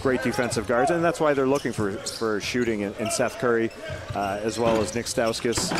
great defensive guards, and that's why they're looking for for shooting in, in Seth Curry, uh, as well as Nik Stauskas.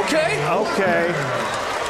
Okay. Okay,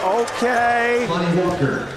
okay. Lonnie Walker.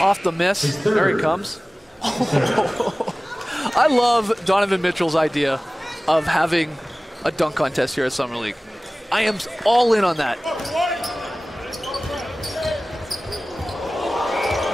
Off the miss. There he comes. I love Donovan Mitchell's idea of having a dunk contest here at Summer League. I am all in on that.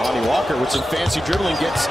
Lonnie Walker with some fancy dribbling gets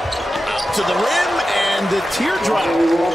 out to the rim and the teardrop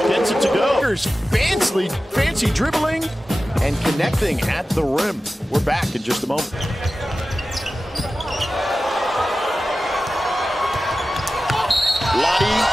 gets it to go. Fancy, fancy dribbling and connecting at the rim. We're back in just a moment. Lonnie.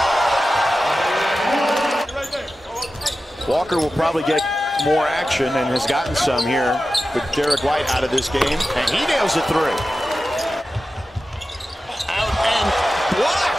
Walker will probably get more action and has gotten some here with Derrick White out of this game. And he nails a three. Out and blocked.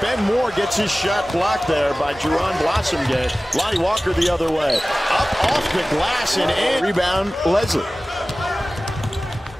Ben Moore gets his shot blocked there by Jaron Blossomgame. Lonnie Walker the other way. Up off the glass and in. Rebound, Leslie.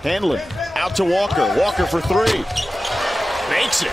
Handling. Out to Walker. Walker for three. Makes it.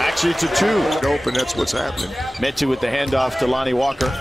Actually, it's a two. open. That's what's happening. Metu with the handoff to Lonnie Walker.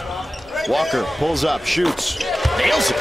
Walker pulls up, shoots, nails it.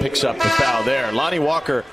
Picks up the foul there. Lonnie Walker,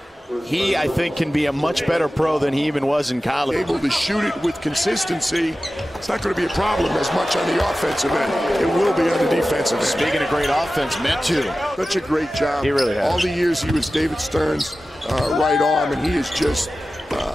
he, I think, can be a much better pro than he even was in college. Able to shoot it with consistency. It's not going to be a problem as much on the offensive end. It will be on the defensive end. Speaking of great offense, Metu. Such a great job. He really has. All the years he was David Stern's uh, right arm, and he is just uh,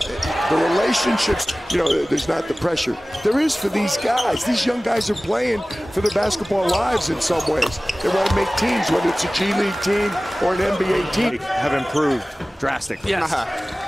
the relationships. You know, there's not the pressure. There is for these guys. These young guys are playing for their basketball lives in some ways. They want to make teams, whether it's a G League team or an NBA team. Have improved drastically. Yes.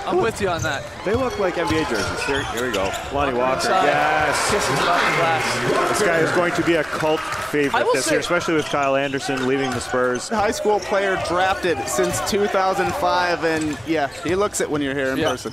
I'm with you on that. They look like NBA jerseys. Here, here we go. Lonnie Walker. Inside. Yes. Kisses it off the glass. This guy is going to be a cult favorite this say- year, especially with Kyle Anderson leaving the Spurs. high school player drafted since 2005, and yeah, he looks it when you're here in Yeah. person.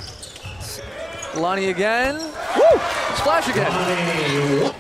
Lonnie again. Woo! Splash again.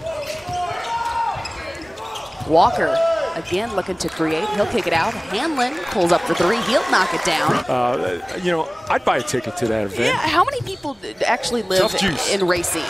Walker again looking to create. He'll kick it out. Hanlon pulls up for three. He'll knock it down. Uh, you know, I'd buy a ticket to that event. Yeah, how many people actually live Tough juice. in racing?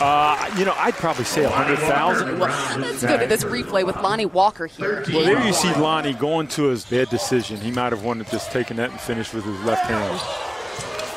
Uh, you know, I'd probably say a hundred thousand. Well, let's go to this replay with Lonnie Walker here. Well, there you see Lonnie going to his bad decision. He might have wanted to just taken that and finished with his left hand.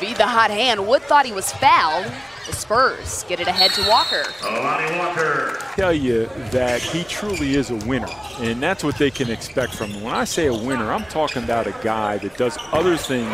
Feed the hot hand. Wood thought he was fouled. The Spurs get it ahead to Walker. Tell you that he truly is a winner, and that's what they can expect from him. When I say a winner, I'm talking about a guy that does other things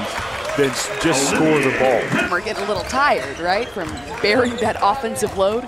than just score the ball. We're getting a little tired, right, from bearing that offensive load.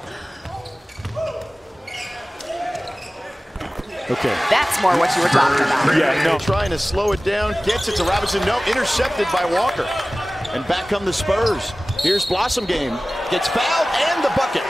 Okay. That's more what you were talking about. Yeah. No. Trying to slow it down, gets it to Robinson. No, intercepted by Walker. And back come the Spurs. Here's Blossomgame. Gets fouled and the bucket.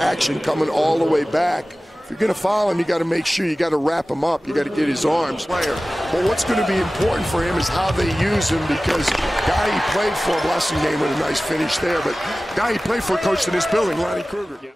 action coming all the way back. If you're going to foul him, you got to make sure you got to wrap him up. You got to get his arms. Player. But what's going to be important for him is how they use him because guy he played for, Blossomgame with a nice finish there, but guy he played for coached in this building, Lonnie Kruger.